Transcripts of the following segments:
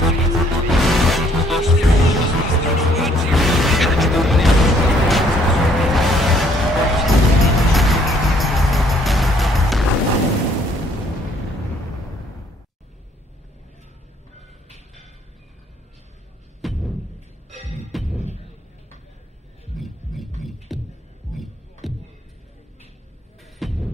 Thank you.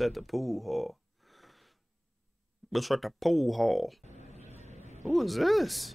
At the pool hall? What's at the pool hall? Who is this?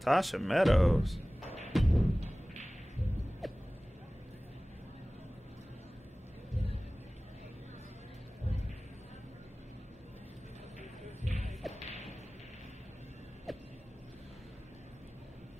Tasha Meadows.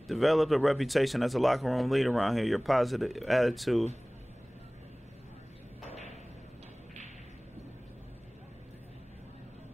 Develop a reputation as a locker room leader around here. Your positive attitude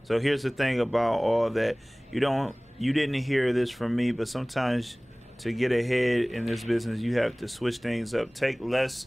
So here's the thing about all that. You don't you didn't hear this from me, but sometimes to get ahead in this business, you have to switch things up. Take less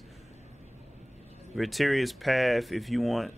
gratuitous path if you want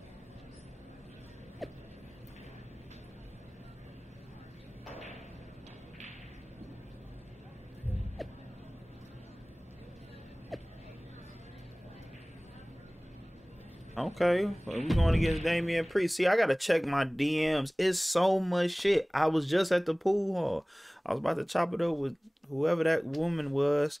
Okay, we going against Damian Priest. See, I gotta check my DMs. It's so much shit. I was just at the pool hall. I was about to chop it up with whoever that woman was,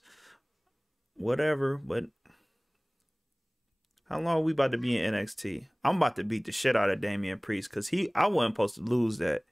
whatever. But how long are we about to be in NXT? I'm about to beat the shit out of Damian Priest because he, I wasn't supposed to lose that.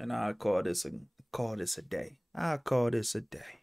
And I call this a call this a day. I call this a day.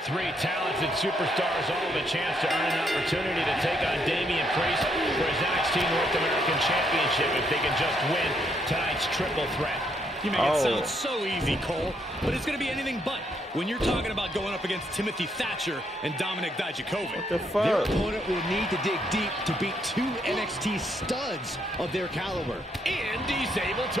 Three talented superstars all have a chance to earn an opportunity to take on Damian Priest for his NXT North American Championship if they can just win tonight's triple threat. You make oh. it sound so easy, Cole, but it's going to be anything but when you're talking about going up against Timothy Thatcher and Dominik Dijakovic. What the? Their opponent will need to dig deep to beat two NXT studs of their caliber. And he's able to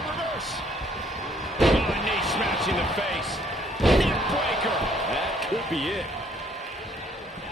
reverse. Oh, knee smash in the face. Could be it.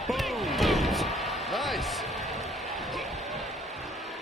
Boom. Nice.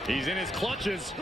He's in his clutches.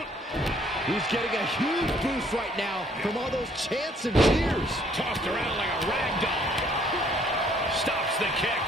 He's getting a huge boost right now from all those chants and cheers. Tossed around like a rag doll. Stops the kick.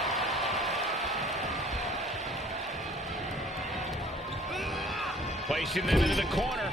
Placing them into the corner.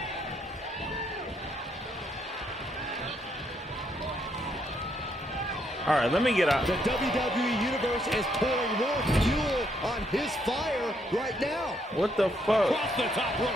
All right, let me get out. The WWE Universe is pouring more fuel on his fire right now. What the fuck? Across the top rope.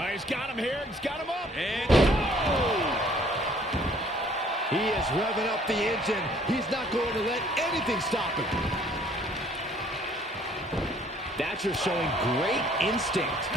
Oh, he's got him here. He's got him up. And oh! He is revving up the engine. He's not going to let anything stop him. Thatcher showing great instinct.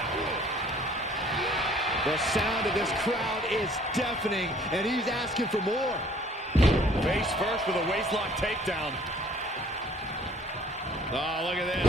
The sound of this crowd is deafening, and he's asking for more. Face first with a waistlock takedown. Oh, look at this.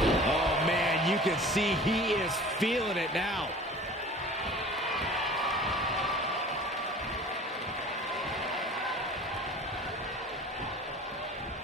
Oh, man, you can see he is feeling it now.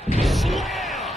Slam!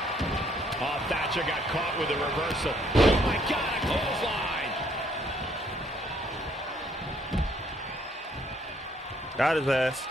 Oh, Thatcher got caught with a reversal. Oh, my God, a clothesline. Got his ass.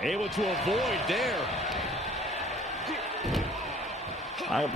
Able to avoid there. I,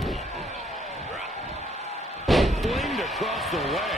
across the way.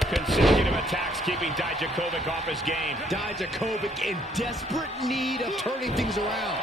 Consecutive attacks keeping Dijakovic off his game. Dijakovic in desperate need of turning things around.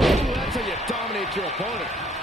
Ooh, that's how you dominate your opponent.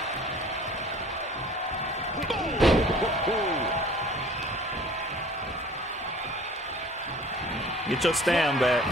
Get your stand back.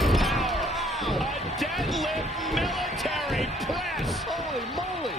A deadlift military press. Holy moly!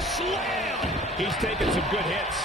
Slam. He's taking some good hits.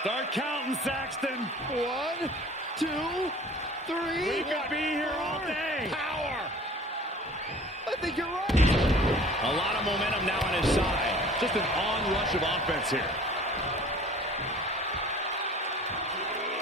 Start counting, Saxton. One, two, three. We could be here all day. Power. I think you're right. A lot of momentum now on his side. Just an onrush of offense here.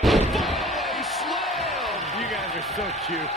Fallaway slam. You guys are so cute.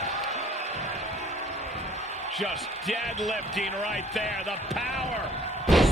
Just deadlifting right there. The power.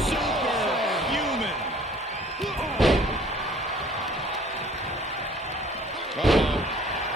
Superhuman. Uh-oh.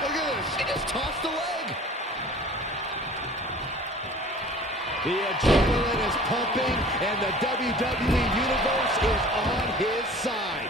Look at this. He just tossed the leg. The adrenaline is pumping, and the WWE Universe is on his side.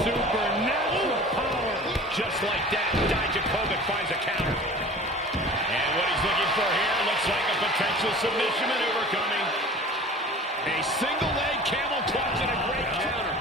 Supernatural power. Just like that, Dijakovic finds a counter. And what he's looking for here looks like a potential submission maneuver coming. A single leg camel clutch and a great counter.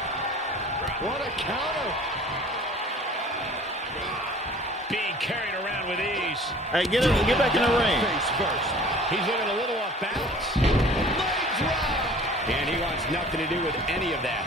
What a counter. Hey, get him, get back in the ring. He's looking a little off balance. And he wants nothing to do with any of that.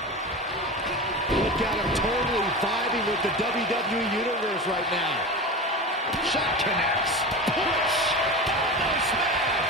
Look at him totally vibing with the WWE Universe right now. Shot connects. Push. Smash.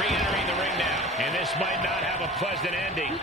Re-entering the ring now. And this might not have a pleasant ending.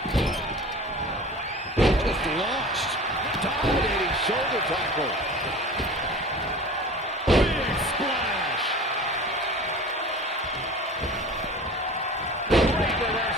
Just launched. Dominating shoulder tackle.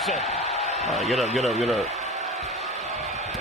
Great reversal. All right, get up, get up, get up.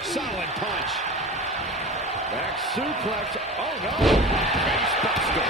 Solid punch. Back suplex. Oh no. Face buster.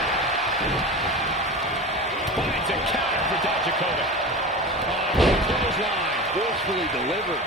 Finds a counter for Dijakovic. Oh, clothesline. Forcefully delivered.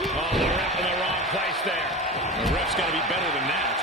Oh, the ref in the wrong place there. The ref's got to be better than that.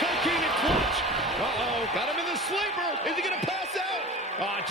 Coquina clutch. Uh-oh. Got him in the sleeper. Is he going to pass out?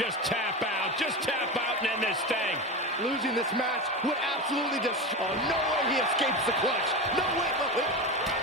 Just tap out. Just tap out and end this thing. Losing this match would absolutely just. Oh, no way he escapes the clutch. No way. Wait, wait.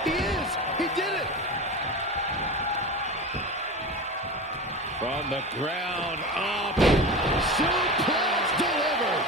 He is. He did it. From the ground up. Suplex delivered.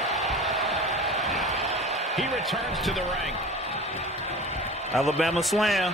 He returns to the ring. Alabama slam.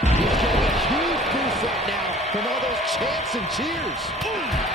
He's getting a huge boost right now from all those chants and cheers.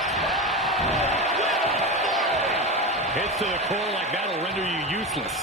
Hits to the core like that'll render you useless.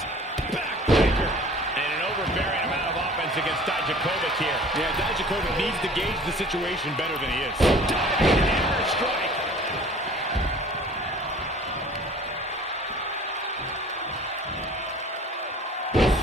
Backbreaker. And an overbearing amount of offense against Dijakovic here. Yeah, Dijakovic needs to gauge the situation better than he is. Diving hammer strike.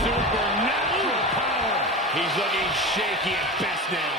Supernatural power. He's looking shaky at best now.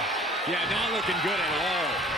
Yeah, not looking good at all.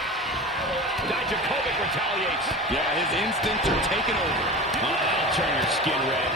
Dijakovic retaliates. Yeah, his instincts are taking over. Oh, that'll turn your skin red.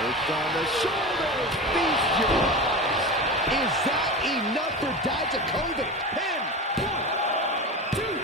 Worked on the shoulders. Feast your eyes. Is that enough for Dijakovic? Pin. One, two,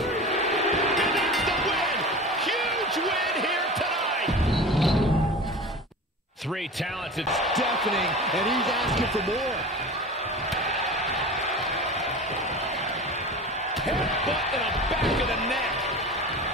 three. And that's the win. Huge win here tonight. Three talented. Deafening, and he's asking for more. Headbutt in the back of the neck.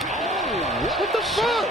Oh, What the fuck?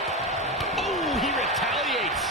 Oh, he retaliates.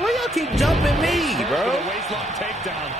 Why y'all keep jumping me, bro? waistlock takedown.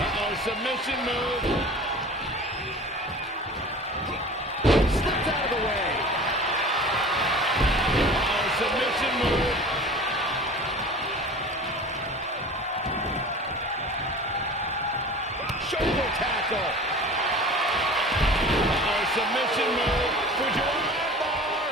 Uh-oh, submission move. Uh-oh, submission move. for Fujiwara bar.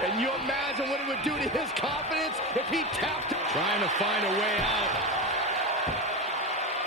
Can you imagine what it would do to his confidence if he tapped him? Trying to find a way out.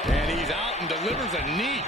And he's out and delivers a knee.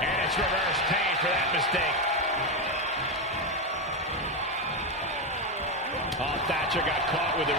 And it's reverse pain for that mistake. Oh, Thatcher got caught with the...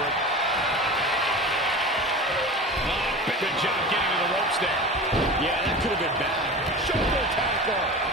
Oh, good job getting to the ropes there. Yeah, that could have been bad. Shoulder tackle.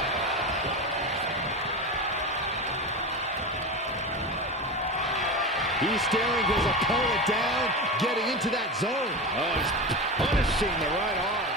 He's staring his opponent down, getting into that zone. Oh, he's Punishing the right arm.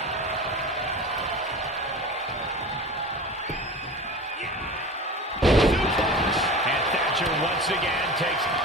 And Thatcher once again takes... it.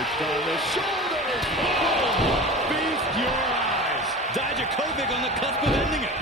It's on the shoulders. Oh, Feast your eyes. Dijakovic on the cusp of ending it.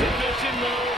Submission move.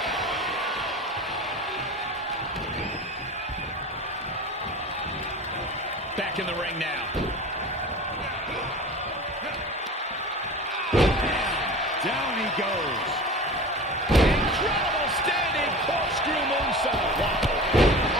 Back in the ring now. Down he goes. Incredible standing corkscrew moonsault. Wow.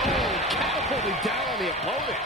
Oh, catapulted down on the opponent.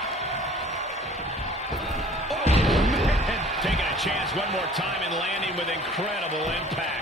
Oh, man. Taking a chance one more time and landing with incredible impact.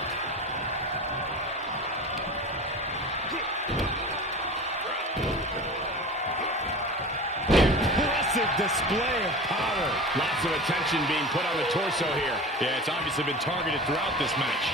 Display of power. Lots of attention being put on the torso here. Yeah, it's obviously been targeted throughout this match.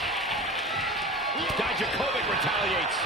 Dijakovic retaliates.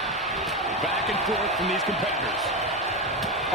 Back and forth from these competitors.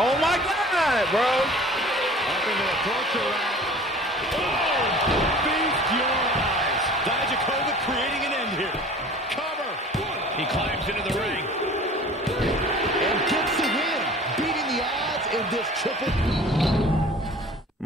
Oh my God, bro. Up into the torture rack.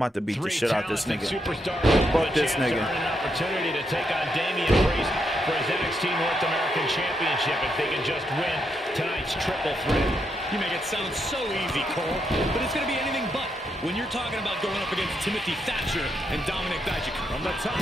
I'm about to beat the shit out this nigga. Fuck this nigga. opportunity to take on Damian Priest for his NXT North American Championship if they can just win tonight's triple threat. You make it sound so easy, Cole, but it's going to be anything but when you're talking about going up against Timothy Thatcher and Dominik Dijakovic. From the top,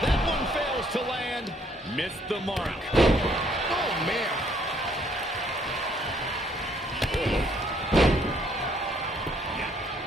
that one fails to land. Missed the mark. Oh, man.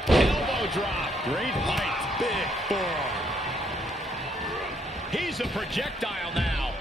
Elbow drop. Great height. Big forearm. He's a projectile now.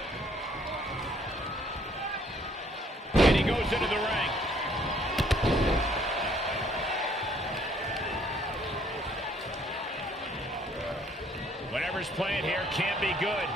And he goes into the ring. Whatever's playing here can't be good.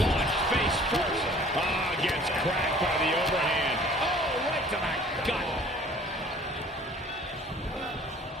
Launched face first. Ah, gets cracked by the overhand. Oh, right to the gut.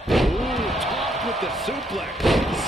Ooh, tossed with the suplex.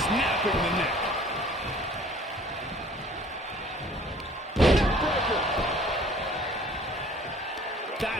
Snapping the neck.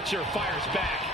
Thatcher fires back.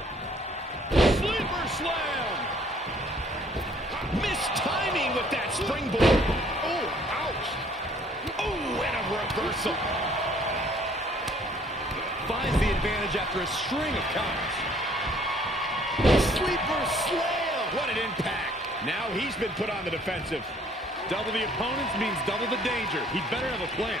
The opponents means double the danger. He better have a plan.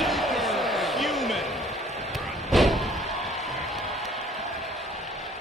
Superhuman.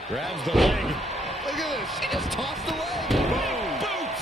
Grabs the leg. Look at this. She just tossed the leg. Boom. Boot.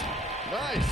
Nice.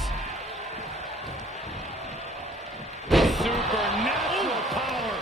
Supernatural power.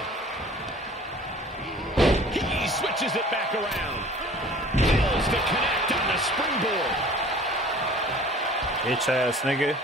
He switches it back around. Fails to connect on the springboard. Bitch ass nigga.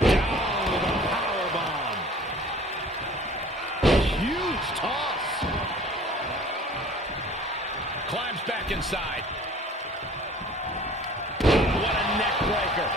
Down with a power bomb. Huge toss. Climbs back inside. What a neck breaker.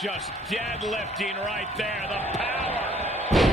Just deadlifting right there. The power.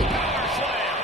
Power slam.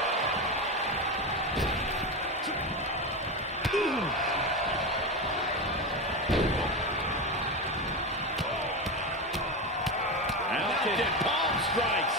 Mounted palm strikes.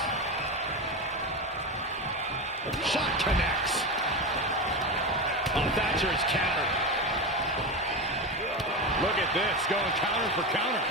Shot connects. Thatcher is countered. Look at this, going counter for counter.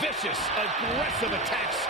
Vicious, aggressive attacks.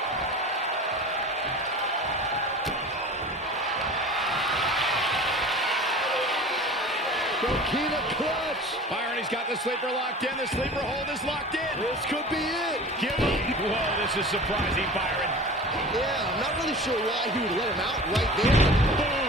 Coquina clutch. Byron, he's got the sleeper locked in. The sleeper hold is locked in. This could be it. Give him. Whoa, this is surprising, Byron. Yeah, I'm not really sure why he would let him out right there.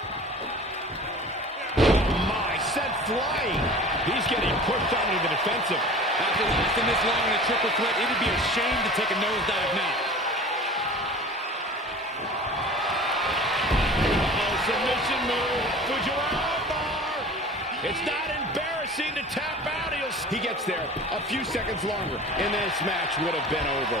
There a few seconds longer, and this match would have been over.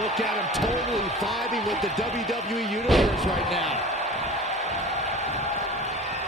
Look at him totally vibing with the WWE Universe right now.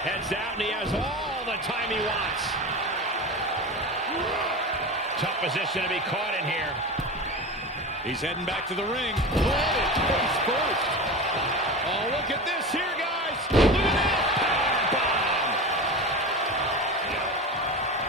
Heads out, and he has all the time he wants. Tough position to be caught in here. He's heading back to the ring. Planted face first. Oh, look at this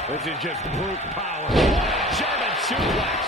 This is just brute power. German suplex.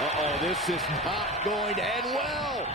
Uh-oh, this is not going to end well.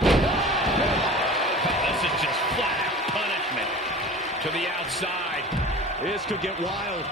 This is just flat out punishment to the outside. This could get wild.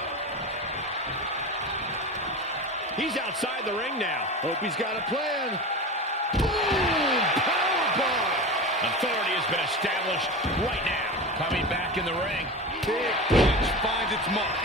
He's outside the ring now. Hope he's got a plan. Boom! Powerbomb! Authority has been established right now. Coming back in the ring. Big punch finds its mark.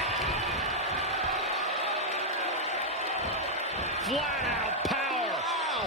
Flat out power.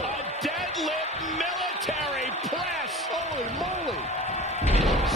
A deadlift military press. Holy moly!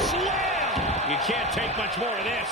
Slam. You can't take much more of this.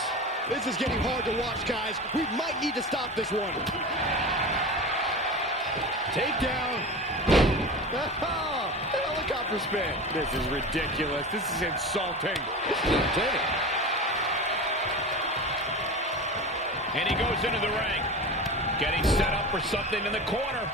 This is getting hard to watch, guys. We might need to stop this one. Takedown. An helicopter spin. This is ridiculous. This is insulting. And he goes into the ring. Getting set up for something in the corner.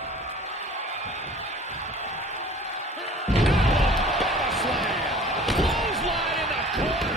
Alabama slam. Clothesline in the corner.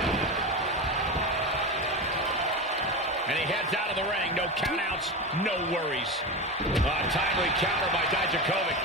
And he heads out of the ring. No countouts, no worries. A timely counter by Dijakovic.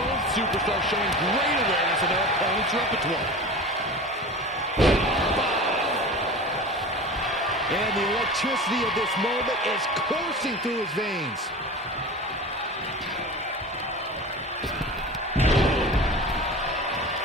Both superstars showing great awareness of their opponent's repertoire. And the electricity of this moment is coursing through his veins.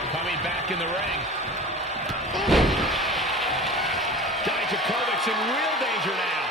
Coming back in the ring. Dijakovic's in real danger now.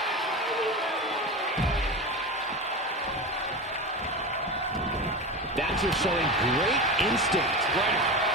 Thatcher showing great instinct. Right.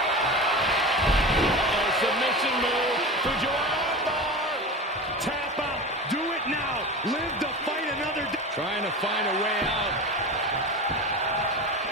Find a way out.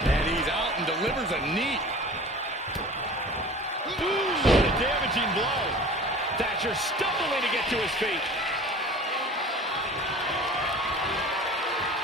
And he's out and delivers a knee. Ooh, what a damaging blow. Thatcher stumbling to get to his feet.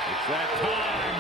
It's that time.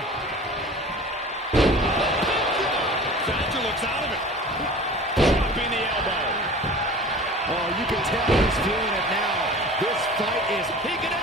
Thatcher looks out of it. Dropping the elbow. Oh, you can tell he's feeling it now. This fight is He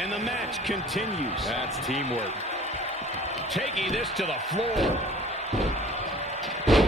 And the match continues. That's teamwork. Taking this to the floor.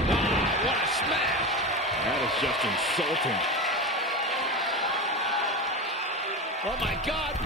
Ah, what a smash. That is just insulting. Oh, my God.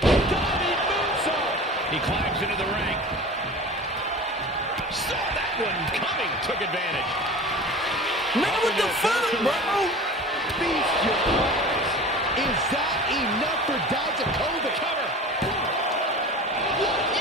Diving moonsault. He climbs into the ring. Saw that one coming. Took advantage. Man, what the fuck, bro? feast your eyes. Is that enough for Dijakovic? Cover.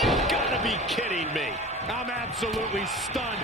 You've got to be kidding me. I'm absolutely stunned.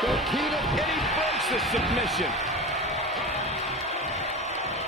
Coquina And he breaks the submission.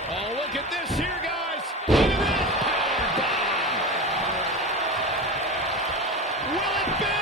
Oh, look at this here, guys. Look at this. Power bomb. Will it be?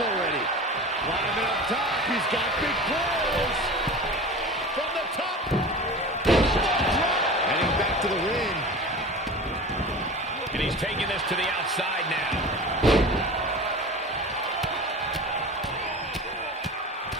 Already. Climbing up top. He's got big plans. From the top. Heading back to the ring. And he's taking this to the outside now.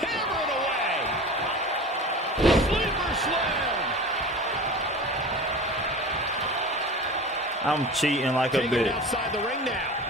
Hammer it away. Sleeper slam. I'm cheating like a Taking bitch. outside the ring now.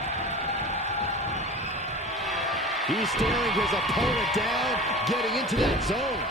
He's staring his opponent down, getting into that zone.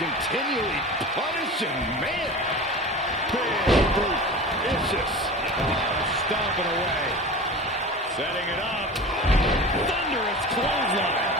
Continually punishing, man. Big boot. Vicious. Stomping away. Setting it up. Thunderous clothesline.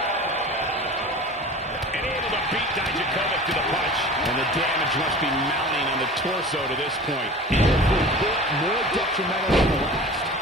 And able to beat Dijakovic to the punch. And the damage must be mounting on the torso to this point. More detrimental than the last.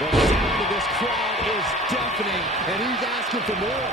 The sound of this crowd is deafening, and he's asking for more.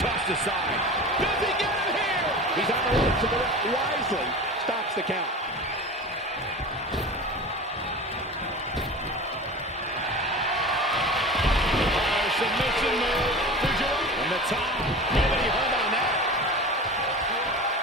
Tossed aside. Does he get him here? He's on the ropes, and the ref wisely stops the count. Oh, submission move. From the top. Nobody home on that.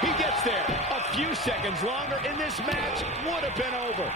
He gets there. Few seconds longer, and this match would have been over.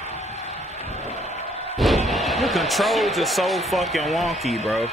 The controls are so fucking wonky, bro.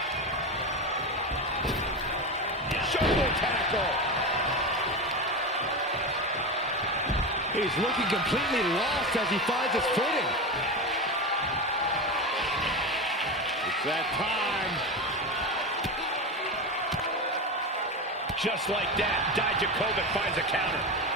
Shoulder tackle. He's looking completely lost as he finds his footing. It's that time. Just like that, Dijakovic finds a counter.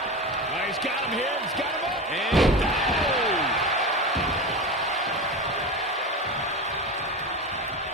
He's got him here. He's got him up. And oh!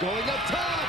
Going up top.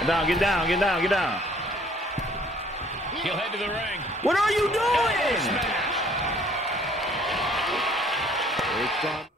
Get down, get down, get down, get down. He'll head to the ring. What are you doing? smash. It's on.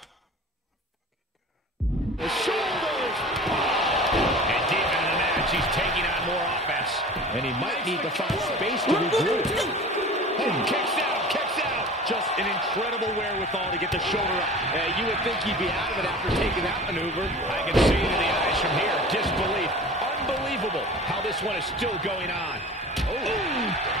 And he might need to find space to regroup. Oh, kicks out, kicks out. Just an incredible wherewithal to get the shoulder up. Uh, you would think he'd be out of it after taking that maneuver. I can see it in the eyes from here. Disbelief. Unbelievable how this one is still going on. Oh,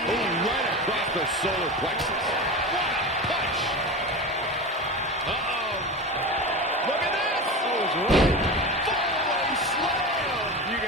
Oh, right across the solar plexus. what a punch. Uh-oh. Look at this. Oh, it's right. Fallaway slam. You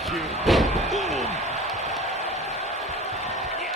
are. Boom.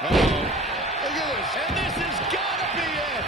Uh-oh. Look at this. And this has got to be it.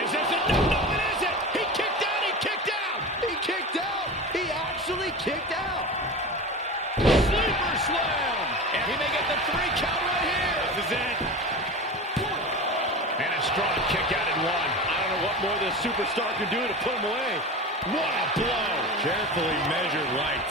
Is this it? No, no, it isn't. He kicked out. He kicked out. He kicked out. He actually kicked out. Sleeper slam. And he may get the three count right here. This is it. And a strong kick out at one. I don't know what more this superstar can do to put him away. What a blow. Carefully measured right.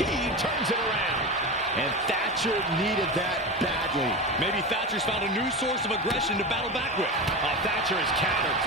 He turns it around. And Thatcher needed that badly. Maybe Thatcher's found a new source of aggression to battle back with. Oh, Thatcher is countered.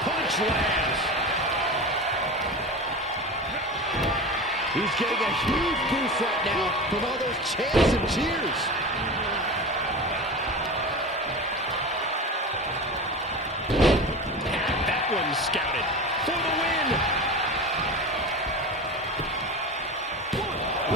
Punch lands. He's getting a huge boost right now from all those chants and cheers. One's scouted for the win.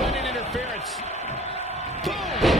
Running interference. Boom!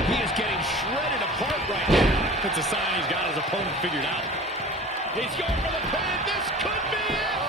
He is getting shredded apart right now. It's a sign he's got his opponent figured out. He's going for the pin. This could be it.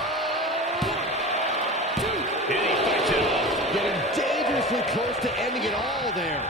And he fights it off. Getting dangerously close to ending it all there.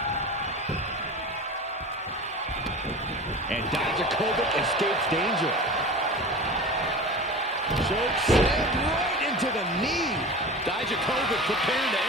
And Dijakovic escapes danger. Choke slam right into the knee. Preparing to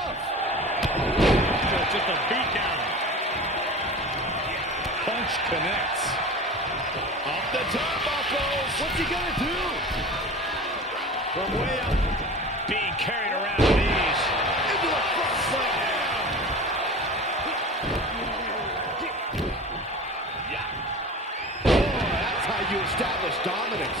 you establish dominance.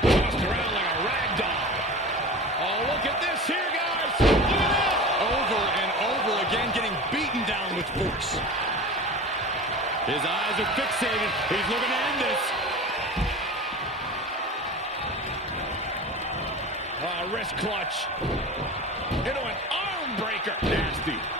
Tossed around like a rag doll. Oh, look at this here, guys. Look at this. Over and over again, getting beaten down with force. His eyes are fixated. He's looking to end this. Oh, wrist clutch. Into an arm breaker. Nasty.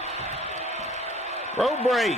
Bro break.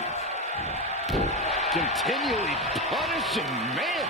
Continually punishing, man.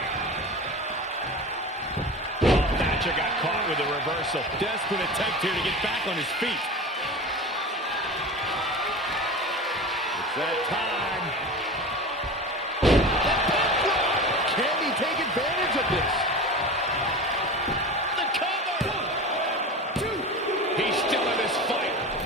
Oh, Thatcher got caught with a reversal. Desperate attempt here to get back on his feet. It's that time. Can he take advantage of this? The cover. He's in this fight.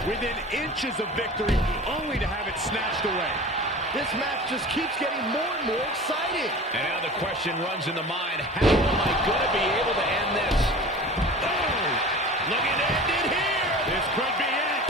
Within inches of victory, only to have it snatched away. This match just keeps getting more and more exciting. And now the question runs in the mind, how am I going to be able to end this? Oh, looking to end it here. This could be it.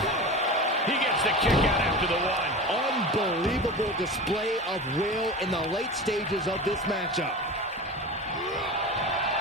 He gets the kick out after the one. Unbelievable display of will in the late stages of this matchup.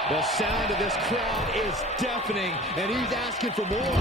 The sound of this crowd is deafening, and he's asking for more. Ooh,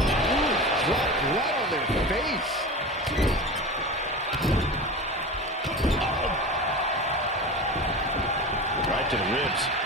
right on their face. Right to the ribs.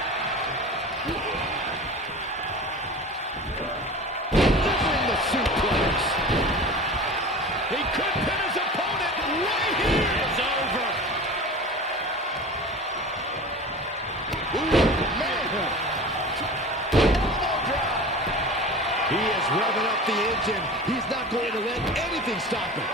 Revving up the engine. He's not going to let anything stop him.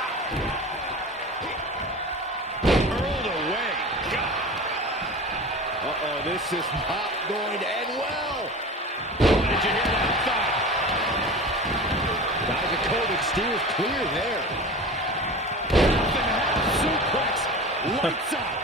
Hurled away. Uh-oh, this is not going to end well. Did you hear that thud? Dijakovic steers clear there. Nothing half suplex. Lights out.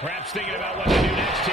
Perhaps thinking about what to do next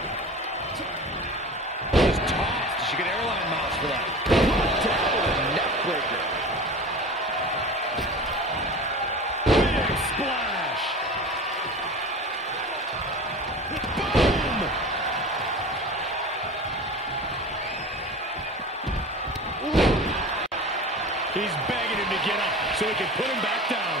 He's begging him to get up so he can put him back down.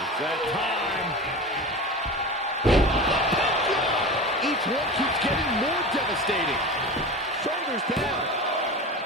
It's that time. Each one keeps getting more devastating. Shoulders down.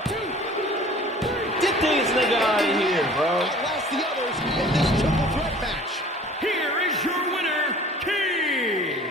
Two, three. Get this nigga out of here, bro. Outlast the others in this triple threat match. Here is your winner, King.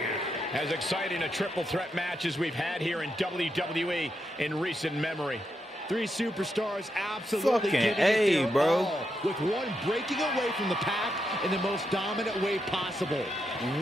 As exciting a triple threat match as we've had here in WWE in recent memory. Three superstars absolutely Fucking giving A, it their bro. all, with one breaking away from the pack in the most dominant way possible.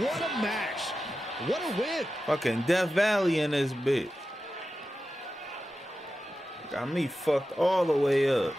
What a match! What a win! Fucking Death Valley in this bitch. Got me fucked all the way up.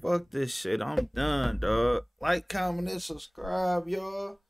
Fuck this shit. I'm done, dog. Like, comment, and subscribe, y'all.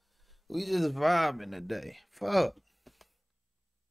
We just vibing today. Fuck.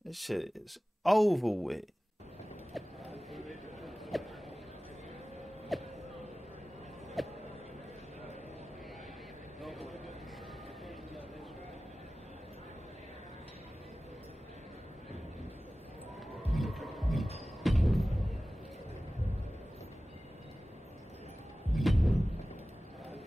This shit is over with.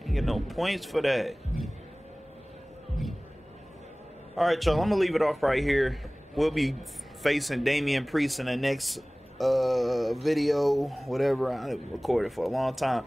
Ain't get no points for that. All right, y'all. I'm gonna leave it off right here. We'll be facing Damian Priest in the next uh video, whatever. I recorded for a long time.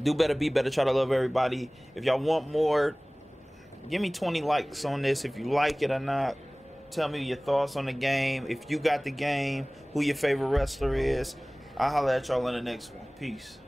Do better, be better. Try to love everybody. If y'all want more, give me 20 likes on this. If you like it or not, tell me your thoughts on the game. If you got the game, who your favorite wrestler is. I'll holler at y'all in the next one. Peace.